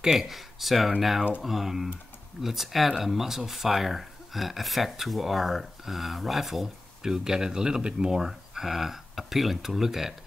Okay, so now um, let's add a muzzle fire uh, effect to our uh, rifle to get it a little bit more uh, appealing to look at.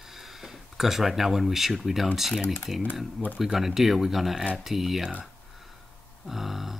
Because right now when we shoot we don't see anything. And what we're gonna do, we're gonna add the uh, uh,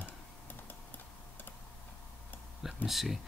let me see.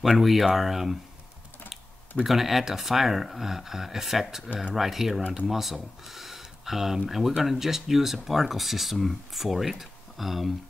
When we are um, we're gonna add a fire uh, effect right here around the muzzle um, and we're going to just use a particle system for it. Um,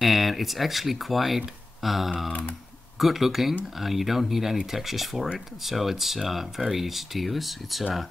and it's actually quite um, good looking. Uh, you don't need any textures for it. So it's uh, very easy to use. It's a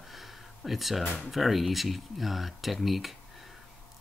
it's a very easy uh, technique.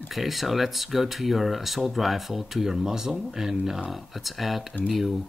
Okay so let's go to your assault rifle to your muzzle and uh, let's add a new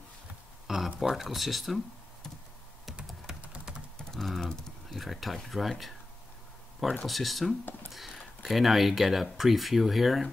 uh, particle system. Uh, if I type it right particle system. Okay, now you get a preview here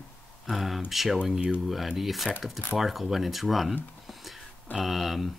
um, showing you uh, the effect of the particle when it's run. Um,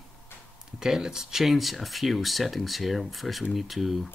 okay, let's change a few settings here. First we need to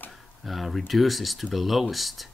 uh, reduce this to the lowest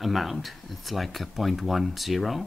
amount. It's like a 0.10.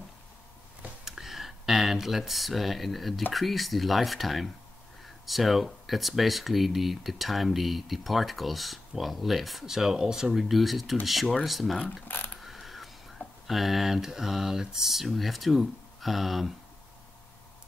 And let's uh, decrease the lifetime so that's basically the, the time the, the particles will live. So also reduce it to the shortest amount. And uh, let's we have to um,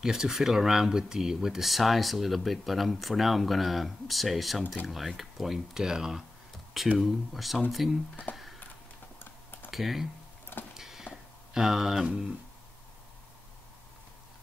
you have to fiddle around with the with the size a little bit, but I'm for now I'm gonna say something like point uh, two or something. Okay. Um,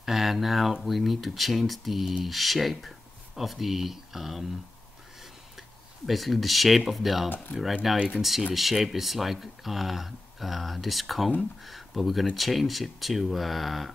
and now we need to change the shape of the um, basically the shape of the right now you can see the shape is like uh, uh, this cone but we're going to change it to uh,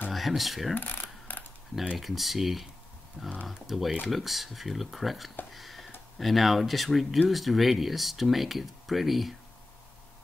a hemisphere. Now you can see uh, the way it looks if you look correctly. And now just reduce the radius to make it pretty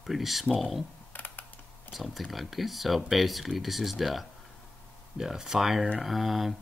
pretty small something like this. So basically this is the the fire uh,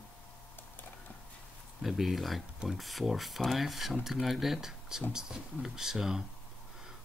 maybe like 0.45 something like that. Some looks uh,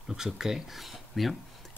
looks okay yeah.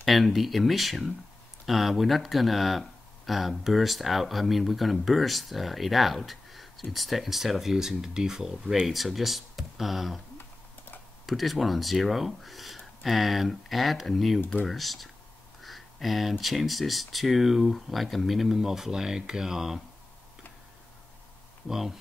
And the emission uh, we're not gonna uh, burst out I mean we're gonna burst uh, it out instead instead of using the default rate. So just uh, put this one on zero and add a new burst and change this to like a minimum of like uh, well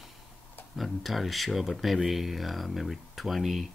not entirely sure but maybe uh, maybe 20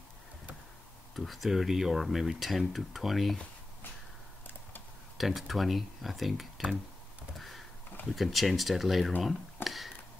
to 30 or maybe 10 to 20 10 to 20 I think 10 we can change that later on.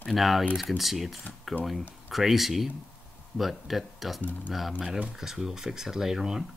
And now you can see it's going crazy but that doesn't uh, matter because we will fix that later on.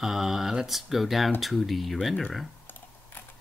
Uh, let's go down to the renderer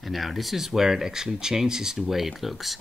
and now this is where it actually changes the way it looks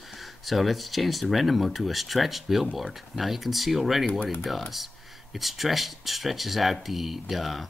so let's change the render mode to a stretched billboard. Now you can see already what it does. It stretch, stretches out the, the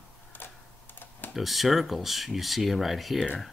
those circles you see right here.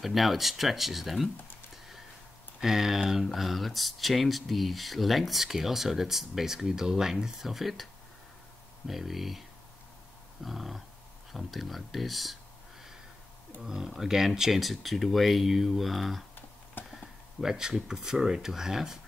But now it stretches them. And uh, let's change the length scale. So that's basically the length of it. Maybe uh, something like this. Uh, again, change it to the way you uh, we actually prefer it to have.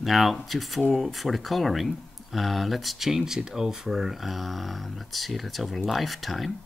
Now, to for for the coloring, uh, let's change it over. Uh, let's see, let's over lifetime.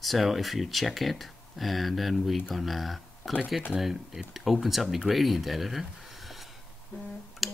So if you check it, and then we're gonna click it, and it opens up the gradient editor.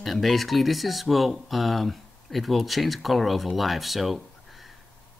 And basically, this is will um, it will change the color over life. So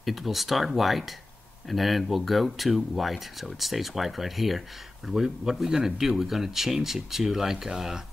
it will start white and then it will go to white. So it stays white right here. But we, what we're gonna do we're gonna change it to like a,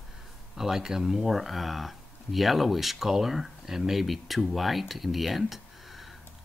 like a more uh, yellowish color and maybe to white in the end.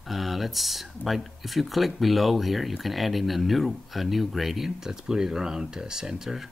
Uh, let's by if you click below here you can add in a new a new gradient. Let's put it around the center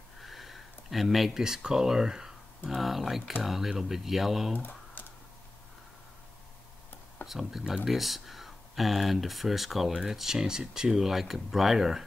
and make this color uh, like a little bit yellow. Something like this and the first color let's change it to like a brighter.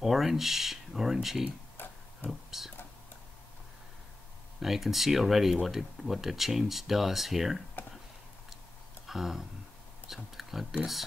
Orange orangey. Oops. Now you can see already what it what the change does here. Um, something like this.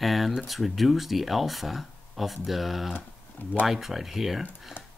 And let's reduce the alpha of the white right here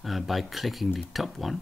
uh, by clicking the top one.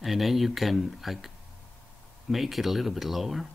And then you can like make it a little bit lower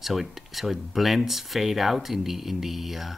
so it so it blends fade out in the in the uh,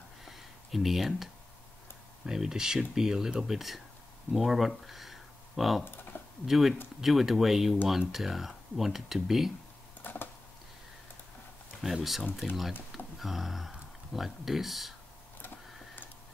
in the end. Maybe this should be a little bit more but well do it do it the way you want uh, want it to be. Maybe something like uh, like this.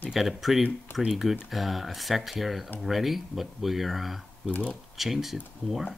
You get a pretty pretty good uh, effect here already but we're uh, we will change it more.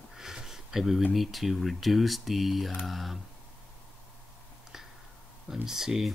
Maybe we need to reduce the uh, let me see.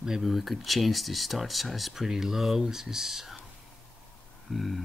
Maybe we could change the start size pretty low. This is hmm.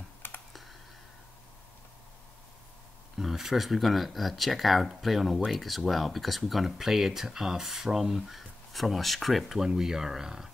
Uh, first we're gonna uh, check out play on awake as well because we're gonna play it uh, from from our script when we are uh,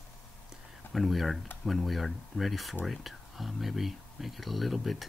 when we are when we are ready for it. Uh, maybe make it a little bit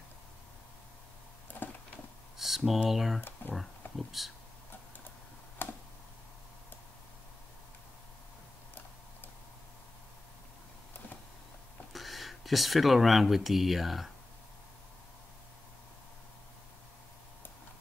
smaller or oops just fiddle around with the uh,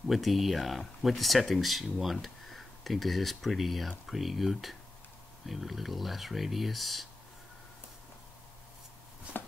with the uh, with the settings you want. I think this is pretty uh, pretty good. Maybe a little less radius. I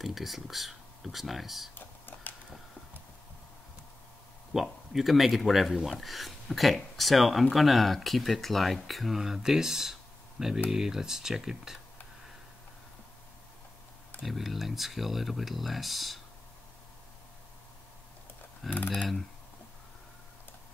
think this looks looks nice. Well, you can make it whatever you want. Okay, so I'm gonna keep it like uh, this. Maybe let's check it maybe length scale a little bit less. And then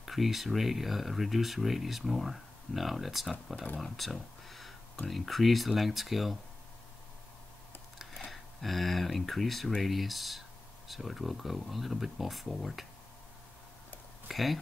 increase radius uh, reduce radius more. No that's not what I want. So I'm going to increase the length scale. And increase the radius so it will go a little bit more forward. Okay?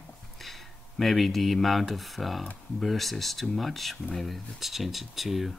Maybe the amount of uh, burst is too much. Maybe let's change it to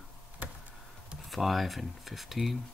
5 and 15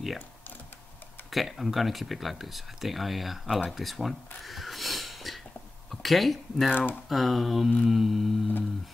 yeah. Okay I'm gonna keep it like this. I think I uh, I like this one. Okay now um,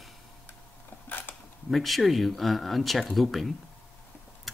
make sure you uh, uncheck looping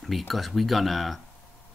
because we're gonna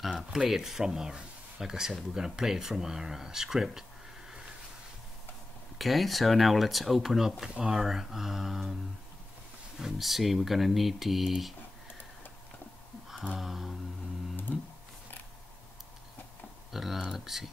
uh, play it from our like I said we're gonna play it from our uh, script. Okay so now let's open up our um, let me see we're gonna need the um, uh, let me see.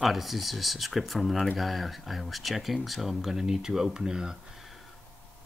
Oh, this is a script from another guy I, I was checking, so I'm gonna need to open a,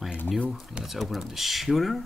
my new. Let's open up the shooter.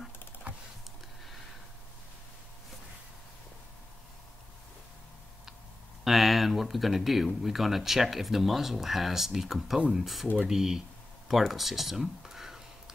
And what we're gonna do, we're gonna check if the muzzle has the component for the particle system.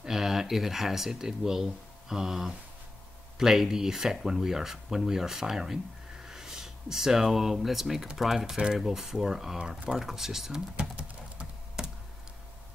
Uh, if it has it, it will uh, play the effect when we are when we are firing. So let's make a private variable for our particle system.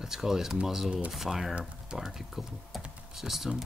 Let's call this muzzle fire particle system.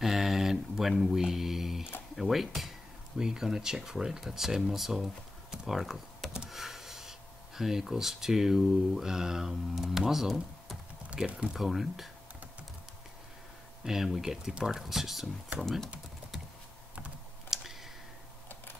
And when we awake, we're gonna check for it. Let's say muzzle particle equals to um, muzzle get component and we get the particle system from it.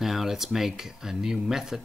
Now let's make a new method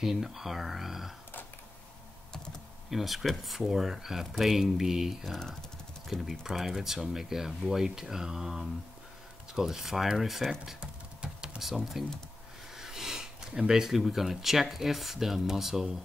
in our uh, in our script for uh, playing the uh, it's going to be private so make a void um, let's call it fire effect or something. And basically we're going to check if the muzzle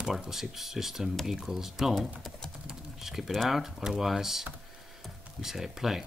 particle system equals null skip it out otherwise we say play.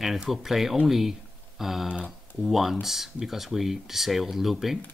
And it will play only uh, once because we disabled looping.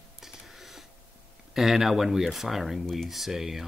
And now when we are firing we say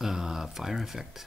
uh, fire effect.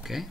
Okay.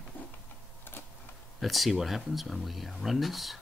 Let's see what happens when we uh, run this.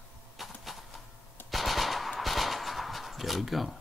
There we go.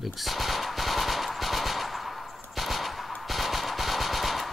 Looks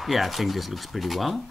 yeah I think this looks pretty well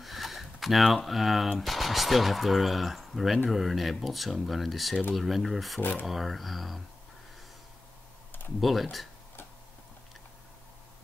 now um, I still have the uh, renderer enabled so I'm going to disable the renderer for our uh, bullet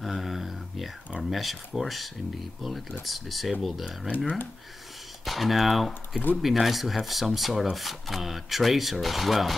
uh, yeah, our mesh of course in the bullet. Let's disable the renderer. And now it would be nice to have some sort of uh, tracer as well.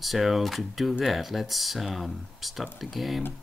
So to do that, let's um, stop the game,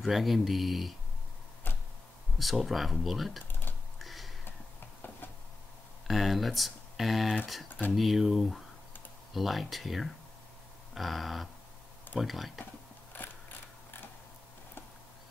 drag in the assault rifle bullet, and let's add a new light here, uh, point light.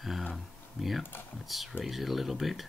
Um, yeah, let's raise it a little bit.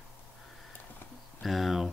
Now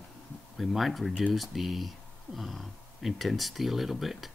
we might reduce the uh, intensity a little bit,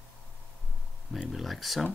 maybe like so.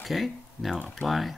Okay, now apply,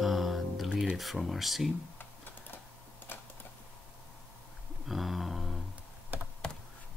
uh, delete it from our scene. Uh,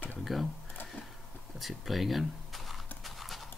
there we go. Let's hit play again.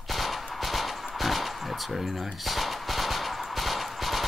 Ah, that's very nice.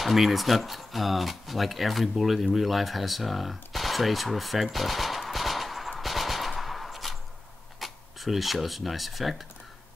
I mean, it's not uh, like every bullet in real life has a tracer effect, but it really shows a nice effect.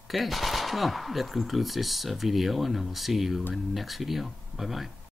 Okay, well, that concludes this uh, video, and I will see you in the next video. Bye bye.